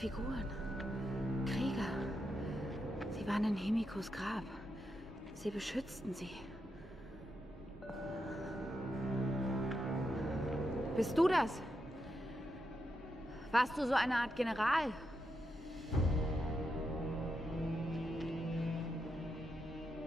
Figuren. Krieger. Sie waren in Himikos Grab. Sie beschützten sie. Bist du das? Warst du so eine Art General?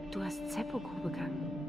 Du hast Seppuku begangen.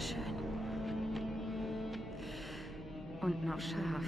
Wunderschön. Und noch scharf.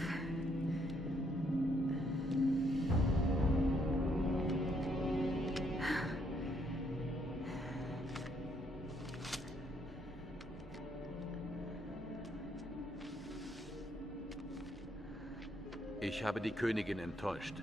Ich habe die Königin enttäuscht.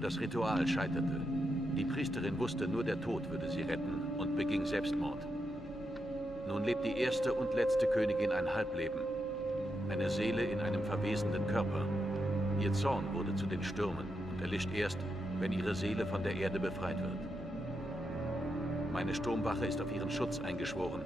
Das Ritual scheiterte. Die Priesterin wusste, nur der Tod würde sie retten und beging Selbstmord. Nun lebt die erste und letzte Königin ein Halbleben. Eine Seele in einem verwesenden Körper. Ihr Zorn wurde zu den Stürmen und erlischt erst, wenn ihre Seele von der Erde befreit wird. Meine Sturmwache ist auf ihren Schutz eingeschworen.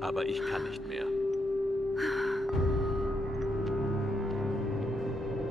Aber ich kann nicht mehr.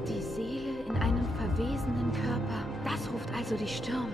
Die Seele in einem verwesenden Körper. Das ruft also die Stürme.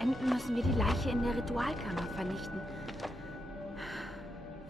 Beenden, müssen wir die Leiche in der Ritualkammer vernichten.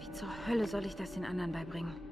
Wie zur Hölle soll ich das den anderen beibringen?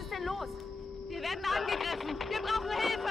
Ist denn los? Wir werden angegriffen. Wir brauchen Hilfe.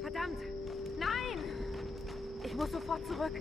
Verdammt! Nein! Ich muss sofort zurück.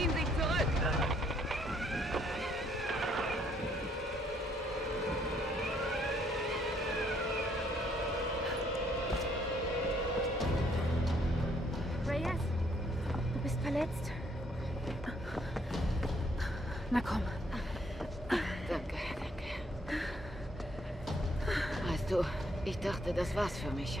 Weißt du, ich dachte, das war's für mich.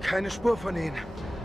Keine Spur von ihnen.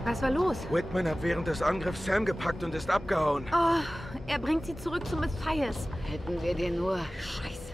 Was war los? Whitman hat während des Angriffs Sam gepackt und ist abgehauen. Oh, er bringt sie zurück zu Matthias. Hätten wir dir nur... Scheiße.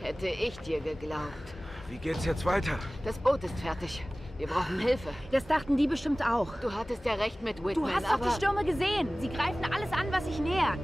Hätte ich dir geglaubt. Wie geht's jetzt weiter? Das Boot ist fertig. Wir brauchen Hilfe. Das dachten die bestimmt auch. Du hattest ja recht mit Whitman, Du hast doch aber... die Stürme gesehen. Sie greifen alles an, was sich nähert.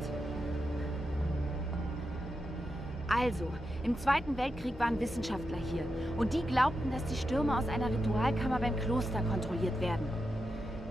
Also, im Zweiten Weltkrieg waren Wissenschaftler hier. Und die glaubten, dass die Stürme aus einer Ritualkammer beim Kloster kontrolliert werden.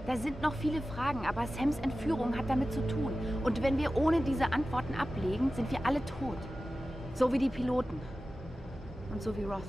Da sind noch viele Fragen, aber Sams Entführung hat damit zu tun. Und wenn wir ohne diese Antworten ablegen, sind wir alle tot. So wie die Piloten. Und so wie Roth.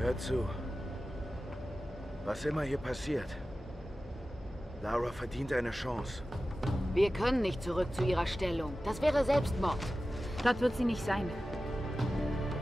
Hör zu. Was immer hier passiert, Lara verdient eine Chance. Wir können nicht zurück zu ihrer Stellung. Das wäre Selbstmord. Dort wird sie nicht sein.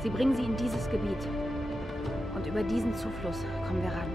Sie bringen sie in dieses Gebiet. Und über diesen Zufluss kommen wir ran.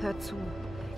Hör zu.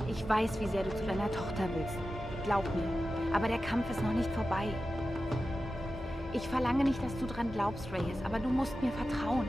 Ich weiß, wie sehr du zu deiner Tochter willst. Glaub mir. Aber der Kampf ist noch nicht vorbei. Ich verlange nicht, dass du dran glaubst, Reyes, aber du musst mir vertrauen.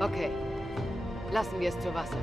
Okay. Lassen wir es zu Wasser.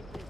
like this.